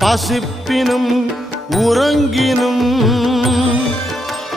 பசிப்பினும் உறங்கினும்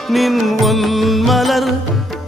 நின் ஒன்மலர்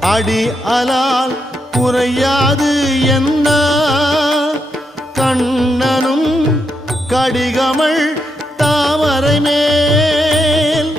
அடி அலால் குறையாது என்ன? கண்ணனும் கடிகமள் தாமரை மேல்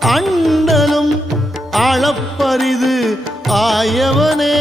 அண்டலும் அளப்பரிது ஆயவனே.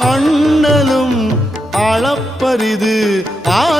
அண்ணலும் அளப்பரிது ஆ